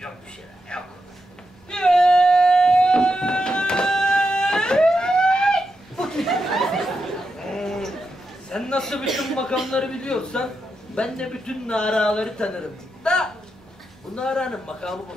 Yok bir şeyler yok. Hmm, Sen nasıl bütün makamları biliyorsan ben de bütün naraları tanırım. Da bu naranın makamı bu.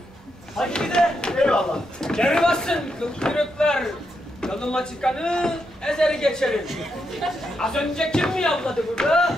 Hadi bir de Eyvallah. geri basın kıpkırıklar. Yoluma çıkanı ezer geçerim. Az önce kim mi yavladı burada?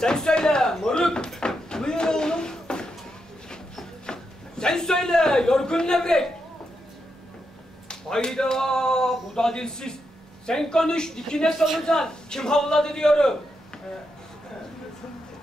Sen söyle moruk. Buyur oğlum. Sen söyle yorgun levrek. Hayda bu da dilsiz. Sen konuş dikine salacaksın. Kim havladı diyorum.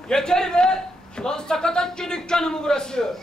Yeter be. Lan sakatatçı dükkanı mı burası?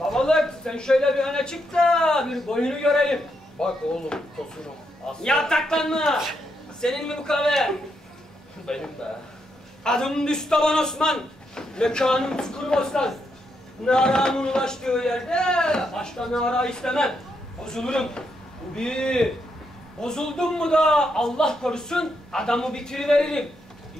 Babalık sen şöyle bir öne çık da bir boyunu görelim. Bak oğlum tosunum. Aslan Yataklanma. Senin mi bu kahve? benim be. Adım Düstaban Osman. Mekanım Çukurbostan. Naramın ulaştığı yerde başka nara istemem. Bozulurum. Bu bir. Bozuldum mu da Allah korusun adamı bitiriveririm.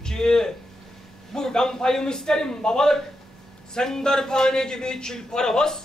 İki. Buradan payımı isterim babalık. Sen darphane gibi çil para bas.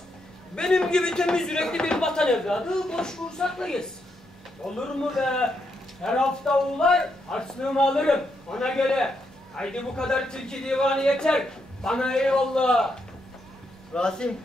Benim gibi temiz yürekli bir vatan evladı boş kursakla gez. Olur mu be? Her hafta uğurlar harçlığımı alırım. Ona göre. Haydi bu kadar tilki divanı yeter. Bana eyvallah. Rasim.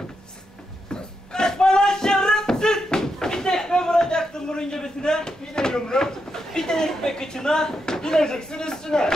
Kaçma lan şerefsiz. Bir tekme vuracaktın bunun gibisine. Bir de yumruk. Bir de ekmek içine. Bineceksin üstüne.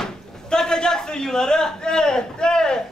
Takacaksın yuları. De de.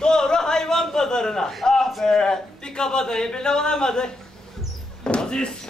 Doğru hayvan pazarına. Ah be. Bir kabadayı bile olamadı. Aziz,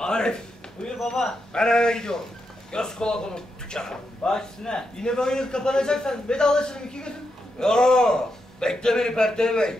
Arif, Buyur baba. ben eve gidiyorum. Göz kulak olun dükkana. Baş üstüne. Yine böyle kapanacaksan vedalaşırım iki gözüm. Yo, bekle beni Pertev Bey.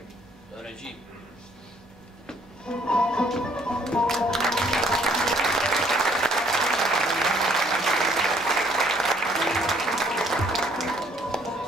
Döneceğim.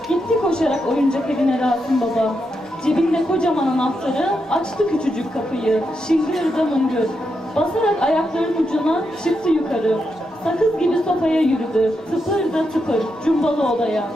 Gitti koşarak oyuncak evine Rasim Baba. Cebinde kocaman anahtarı açtı küçücük kapıyı. Şıngır da mıngır. Basarak ayaklarının ucuna çıktı yukarı. Sakız gibi sofaya yürüdü. Tıpır da tıpır cumbalı odaya.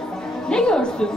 Ne görsün?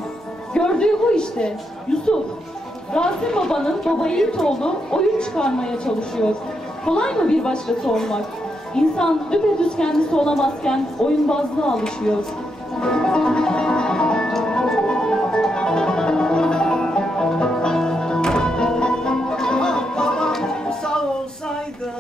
Gördüğü bu işte. Yusuf. Rasim Baba'nın baba yiğit oğlu oyun çıkarmaya çalışıyor. Kolay mı bir başkası olmak? İnsan düpedüz kendisi olamazken oyunbazlığa alışıyor. Ah babam sağ olsaydı,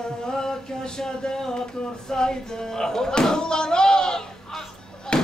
köşede otursaydı. Ah ulan!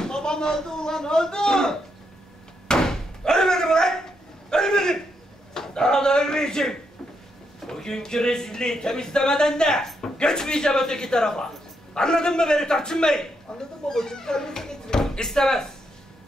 Babam öldü ulan öldü! Ölmedim lan! Ölmedim! Daha da ölmeyeceğim. Bugünkü rezilliği temizlemeden de geçmeyeceğim öteki tarafa. Anladın mı beni Tarçın Bey? Anladım babacığım, servise getiriyorum. İstemez.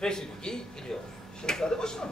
Peşini giy gidiyor. Şehzade başına mı?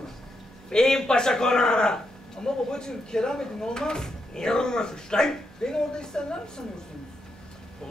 Beyim Paşa konağına. Ama babacığım, kerametin olmaz. Niye olmazmış lan? Beni orada isterler mi sanıyorsunuz?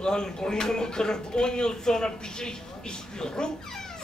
Ulan boynumu kırıp on yıl sonra bir şey istiyorum.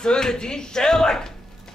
Söylediğin şeye bak.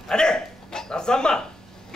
Hadi nazlanma.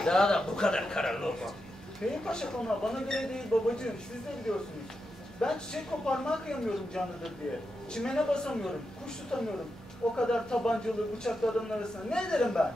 Bir daha da bu kadar kararlı olma. Beyim Paşa konağı bana göre değil babacığım, siz de biliyorsunuz. Ben çiçek koparmaya kıyamıyorum canlıdır diye. Çimene basamıyorum, kuş tutamıyorum. O kadar tabancalı, bıçaklı adamın arasında ne ederim ben?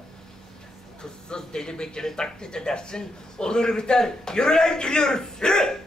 Tuzsuz deli bekiri taklit edersin. Olur biter. Yürü lan gidiyoruz. Yürü.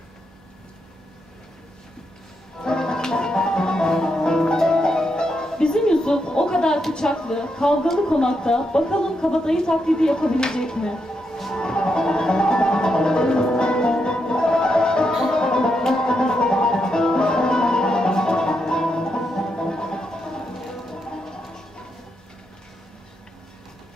Bizim Yusuf o kadar bıçaklı, kavgalı konakta bakalım kabadayı taklidi yapabilecek mi?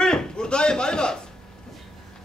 Bey bey bey bey. Buradayım Aybaz.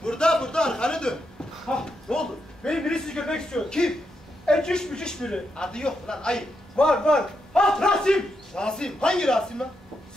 Burada, burada, arkanı dön. Hah Ne oldu? bey biri sizi görmek istiyor. Kim? Eciş bücüş biri. Adı yok lan, ayıp. Var var. Ah Rasim. Rasim, hangi Rasim lan?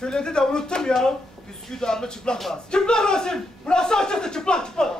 Söyledi de unuttum ya. Üsküdarlı çıplak Rasim. Çıplak Rasim. Burası açıldı çıplak çıplak.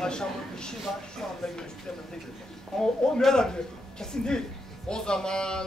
Paşamın işi var, şu anda görüşüp memlekete gidiyor. O, nereden biliyor? Kesin değil. O zaman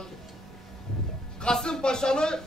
Kasımpaşalı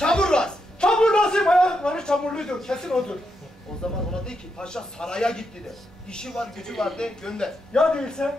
Çamur Rasim. Çamur Rasim ayakları çamurluydu. Kesin odur. O zaman ona de ki paşa saraya gitti de. İşi var, gücü var de gönder. Ya değilse?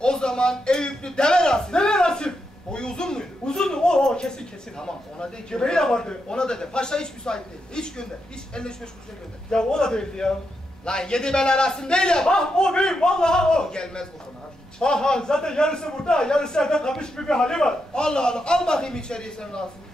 O zaman Eyüplü Deve Rasim. Ne Rasim? Boyu uzun muydu? Uzun o o kesin kesin. Tamam ona de ki. Göbeği de vardı. Ona de de. Paşa hiç müsait değil. Hiç gönder. Hiç 55 kuruşa gönder. Ya o da değildi ya. Lan yedi bela Rasim değil ya. Ah o beyim vallahi o. O gelmez bu konu. Ha ha zaten yarısı burada, yarısı evde kalmış gibi bir hali var. Allah Allah al bakayım içeriye sen Rasim.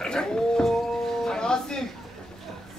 Oo Rasim.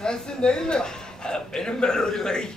Sensin değil mi? Benim ben Nuri Bey.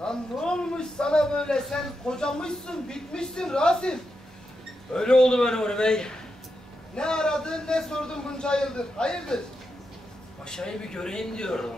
Lan ne olmuş sana böyle sen kocamışsın bitmişsin Rasim. Öyle oldu ben Nuri Bey. Ne aradın ne sordun bunca yıldır. Hayırdır? Paşayı bir göreyim diyorum.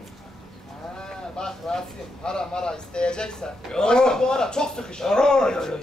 Ha, bak Rasim para mara isteyeceksen. Başta bu ara çok sıkışır. Yo yo yo yo.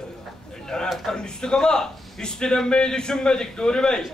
Eller ayaktan düştük ama hiç direnmeyi düşünmedik Nuri Bey.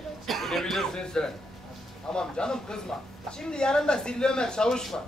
Gidebilirsin sen. Tamam canım kızma. Şimdi yanında Zilli Ömer çavuş var.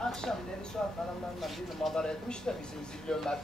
Akşam Deniz Suat hanımlarından birini madar etmiş de bizim Zilli Ömer.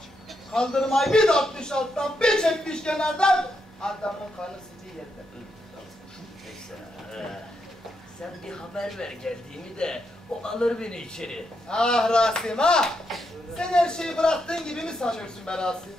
Kaldırmayı bir de atmış alttan bir çekmiş kenardan. Adamın kanı sizi yedi. Ee, Sen bir haber ver geldiğimi de o alır beni içeri. Ah Rasim ah! Sen her şeyi bıraktığın gibi mi sanıyorsun be Rasim?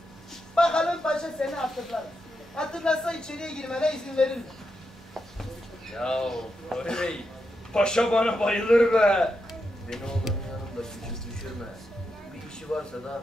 Bakalım paşa seni hatırlar. Hatırlasa içeriye girmene izin verir mi? Ya Nuri Bey, paşa bana bayılır be. Beni oğlanın yanında küçük düşürme. Bir işi varsa da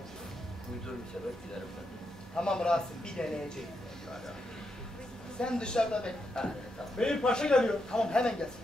uydur bir sebep giderim ben. Tamam Rasim bir deneyeceğim. Sen dışarıda bekle. Tamam. Beyim paşa geliyor. Tamam hemen gelsin.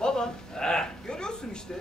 Baba, Ha, görüyorsun işte.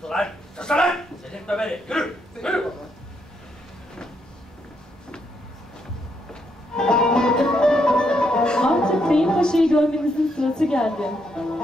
sus lan, sus lan! Sedirtme beni, yürü, yürü. Artık Beyim Paşa'yı görmenizin sırası geldi.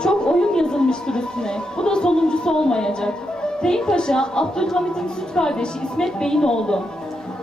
Çok oyun yazılmıştır üstüne. Bu da sonuncusu olmayacak. Beyim Paşa, Abdülhamid'in süt kardeşi İsmet Bey'in oğlu.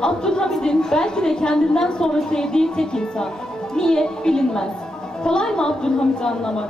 Abdülhamid'in belki de kendinden sonra sevdiği tek insan. Niye bilinmez. Kolay mı Abdülhamid'i anlamak?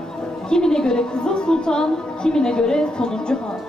Kimine göre Kızıl Sultan, kimine göre sonuncu han.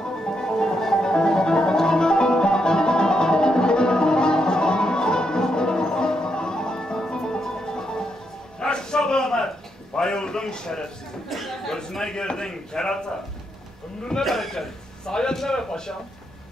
Bayıldım şerefsizim. Gözüme girdin kerata. Ömrüne bereket. Sayende be paşam.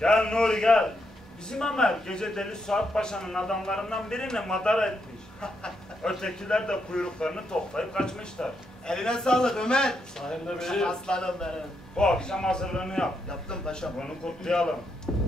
Gel Nuri gel. Bizim Ömer gece Deli Suat Paşa'nın adamlarından birini madara etmiş. Ötekiler de kuyruklarını toplayıp kaçmışlar. Eline sağlık Ömer. Sayende beyim. Aslanım benim. Bu akşam hazırlığını yap. Yaptım paşam. Bunu kutlayalım.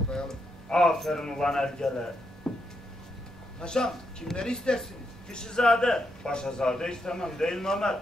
Koyalım. Aferin ulan ergeler. Paşam kimleri istersiniz? Kişizade, Paşazade istemem değil mi Ömer?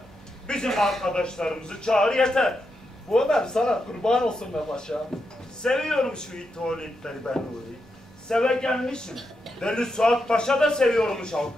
Bizim arkadaşlarımızı çağır yeter. Bu Ömer sana kurban olsun be paşa. Seviyorum şu it oğlu itleri ben Nuri. Seve gelmişim. Deli Suat Paşa da seviyormuş halkı.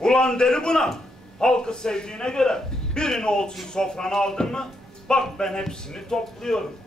Ulan deli buna. Halkı sevdiğine göre birini olsun sofrana aldın mı? Bak ben hepsini topluyorum.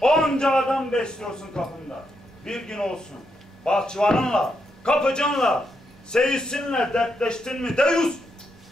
Onca adam besliyorsun kapında. Bir gün olsun. Bahçıvanınla, kapıcınla, seyissinle dertleştin mi Deyus?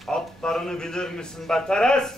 Atlarını bilir misin be Teres?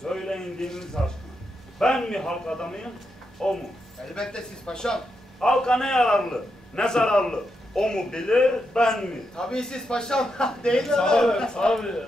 Söyleyin dininiz aşkına. Ben mi halk adamıyım, o mu? Elbette siz paşam. Halka ne yararlı, ne zararlı? O mu bilir, ben mi? Tabii siz paşam. Değil mi Tabii tabii.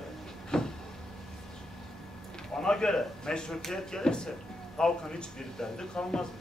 Ona göre meşrutiyet gelirse halkın hiçbir derdi kalmazmış.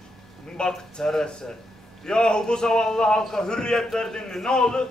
Bak Terese, yahu bu zavallı halka hürriyet verdin mi ne olur?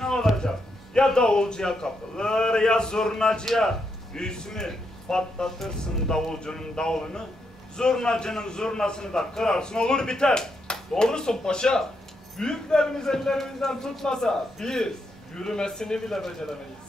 Ne olacak? Ya davulcuya kapılır ya zurnacıya. Hüsmü patlatırsın davulcunun davulunu, zurnacının zurnasını da kırarsın olur biter. Doğrusun paşa. Büyüklerimiz ellerimizden tutmasa biz yürümesini bile beceremeyiz.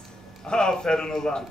Aferin ulan.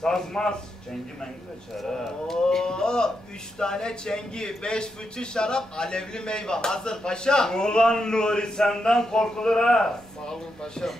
Sazmaz, cengi mengi de çare. Oo, üç tane çengi, beş fıçı şarap, alevli meyve hazır paşa. Ulan Nuri senden korkulur ha. Sağ olun paşam.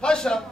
Paşam,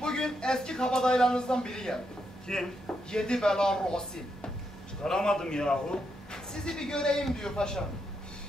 bugün eski kabadayılarınızdan biri geldi. Kim? Yedi bela Rosim. Çıkaramadım yahu. Sizi bir göreyim diyor paşam.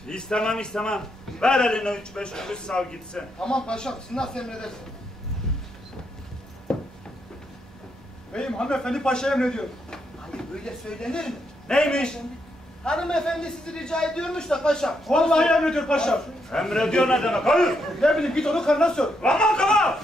İstemem istemem. Ver eline üç beş kuruş sal gitsin. Tamam paşam, siz nasıl emredersiniz? Beyim hanımefendi paşa emrediyor. Hani böyle söylenir mi? Neymiş? Hanımefendi sizi rica ediyormuş da paşam. Vallahi emrediyor paşam. Emrediyor ne demek? Hayır. Ne bileyim git onu karına sor. Aman kafa!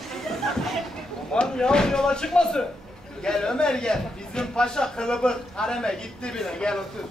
Aman ya yola çıkmasın. Gel Ömer gel. Bizim paşa kılıbık. Hareme gitti bile. Gel otur.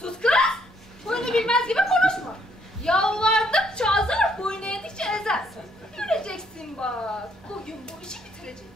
Sus kız! Boyunu bilmez gibi konuşma. Yalvardıkça azar, boyunu eğdikçe ezer. Göreceksin bak. Bugün bu işi bitireceğim.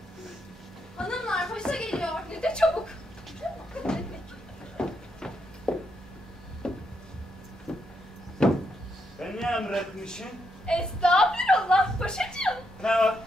Hanımlar paşa geliyor. Ne de çabuk. Beni emretmişsin. Estağfurullah paşacığım. Ne var?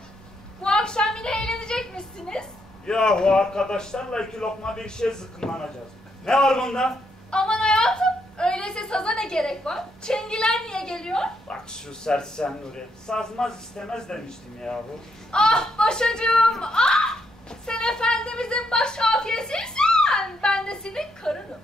Bu akşam yine eğlenecekmişsiniz. Yahu arkadaşlarla iki lokma bir şey zıkkımlanacağız. Ne var bunda? Aman hayatım, öyleyse saza ne gerek var? Çengiler niye geliyor? Bak şu sersem Nuri. Sazmaz istemez demiştim yahu. Ah paşacığım, ah! Sen efendimizin baş hafiyesiysen, ben de senin karınım.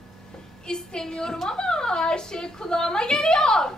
İstemiyorum ama her şey kulağıma geliyor.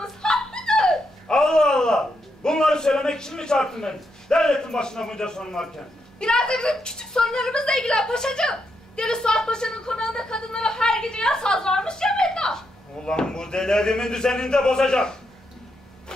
Mışıl uyumamız hak mıdır? Allah Allah. Bunları söylemek için mi çarptın beni? Devletin başında bunca sorun varken. Biraz da bizim küçük sorunlarımızla ilgilen paşacığım. Deli Suat Paşa'nın konağında kadınlara her gece ya saz varmış ya medda. Ulan bu deli evimin düzenini de bozacak.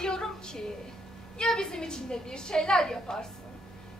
Diyorum ki ya bizim için de bir şeyler yaparsın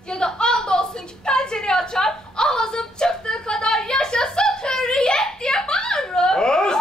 ya da and olsun ki pencereyi açar ağzım çıktığı kadar yaşasın hürriyet diye bağırırım. Öz!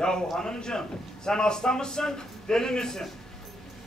Yahu hanımcığım sen hasta mısın deli misin?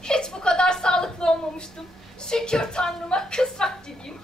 Hiç bu kadar sağlıklı olmamıştım. Şükür Tanrıma kısrak gibiyim.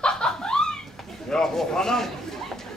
Yahu hanım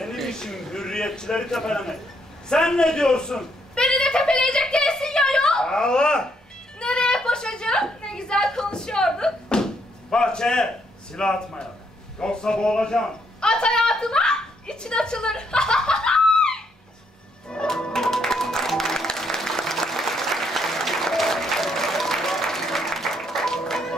benim işim hürriyetçileri tepelemek. Sen ne diyorsun? Beni de tepeleyecek değilsin ya yok. Allah! Nereye paşacığım? Ne güzel konuşuyorduk. Bahçeye silah atmaya. Yoksa boğulacağım. At hayatıma için açılır.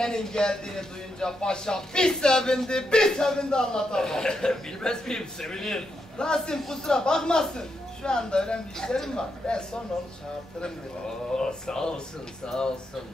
Senin geldiğini duyunca paşa bir sevindi, bir sevindi anlatamam. Bilmez miyim sevinirim. Rasim kusura bakmasın. Şu anda önemli işlerim var. Ben sonra onu çağırtırım dedim. Oo, sağ olsun sağ olsun.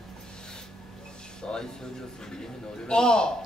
Sahi söylüyorsun yemin oluyor. Aa!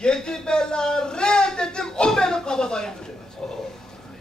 Yedi bela re dedim, o benim kabadayım dedi. Oo,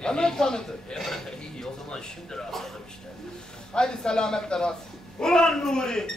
Hemen tanıdı. İyi o zaman şimdi rahatladım işte. Haydi selametle Rasim. Ulan Nuri!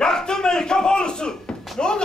Yaktın beni köpoğlusu!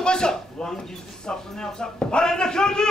Oldu paşa? Ulan gizli saklı ne yapsak? Haremde kördü!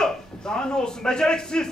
Sana ne olsun beceriksiz!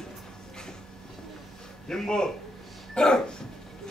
Kim bu?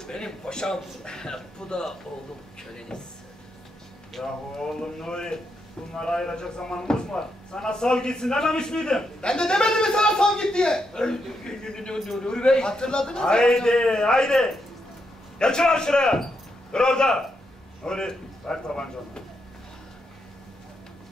Benim paşam, bu da oğlum köleniz. Yahu oğlum Nuri, bunları ayıracak zamanımız mı var? Sana sal gitsin dememiş miydim? Ben de demedim mi sana sal git diye? Nuri Bey. Hatırladınız mı? Haydi, haydi! Geç ulan şuraya! Dur orada! Nuri, ver tabancanı.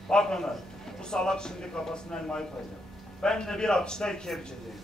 Bak Ömer, bu salak şimdi kafasına elmayı koyacak. Ben de bir atışta ikiye biçeceğim.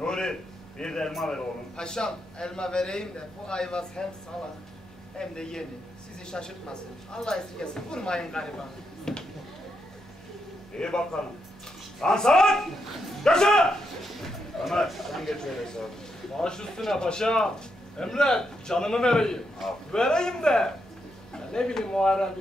Nuri, bir de elma ver oğlum. Paşam elma vereyim de bu ayvaz hem salak hem de yeni. Sizi şaşırtmasın. Allah esirgesin. Vurmayın gariban. İyi bakalım. Lan salak! Geç şuraya! Ömer, sen geç öyle sağ Baş üstüne paşa. Emret canımı vereyim. Al. Vereyim de. Ya ne bileyim o ara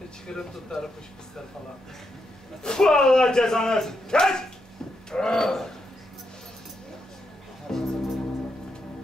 bir çıkırıp tutar fışfışlar falan. Bu Allah cezanı versin. Geç!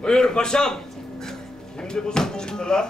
Buyur paşam. Şimdi bu sıkı çıktı lan.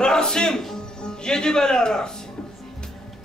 Rasim, yedi bela Rasim.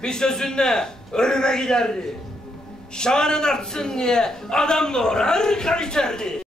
Bir sözünle ölüme giderdi. Şanın artsın diye adam doğrar kan içerdi.